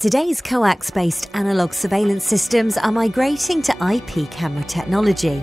Today's coax based analogue surveillance systems are migrating to IP camera technology.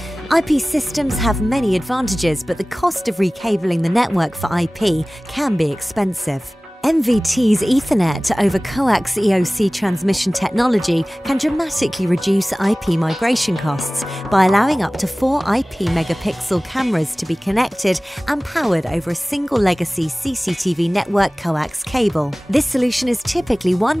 IP systems have many advantages, but the cost of recabling the network for IP can be expensive. NVT's Ethernet over coax EOC transmission technology can dramatically reduce IP migration costs by allowing up to four IP megapixel cameras to be connected and powered over a single legacy CCTV network coax cable. This solution is typically one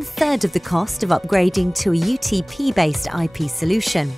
third of the cost of upgrading to a UTP based IP solution.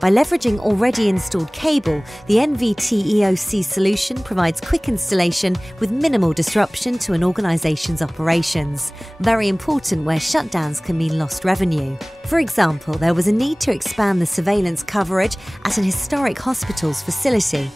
By leveraging already installed cable, the NVT EOC solution provides quick installation with minimal disruption to an organisation's operations, very important where shutdowns can mean lost revenue. For example, there was a need to expand the surveillance coverage at an historic hospital's facility.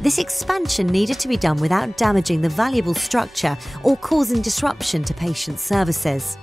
This expansion needed to be done without damaging the valuable structure or causing disruption to patient services.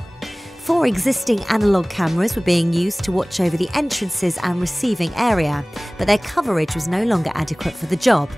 Four existing analogue cameras were being used to watch over the entrances and receiving area, but their coverage was no longer adequate for the job.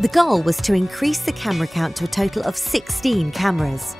The goal was to increase the camera count to a total of 16 cameras.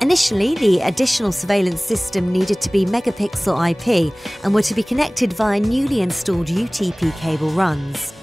Initially, the additional surveillance system needed to be megapixel IP and were to be connected via newly installed UTP cable runs.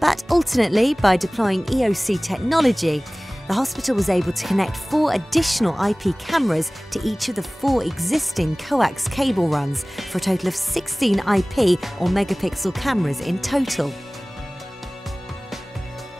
But ultimately, by deploying EOC technology, the hospital was able to connect four additional IP cameras to each of the four existing coax cable runs for a total of 16 IP or megapixel cameras in total.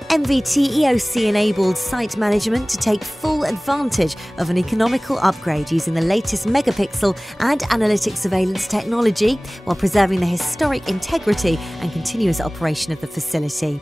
NVT EOC enabled site management to take full advantage of an economical upgrade using the latest megapixel and analytic surveillance technology while preserving the historic integrity and continuous operation of the facility.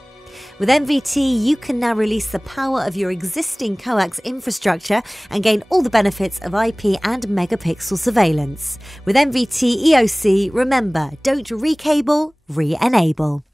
With NVT, you can now release the power of your existing coax infrastructure and gain all the benefits of IP and megapixel surveillance. With NVT EOC, remember, don't recable, re-enable.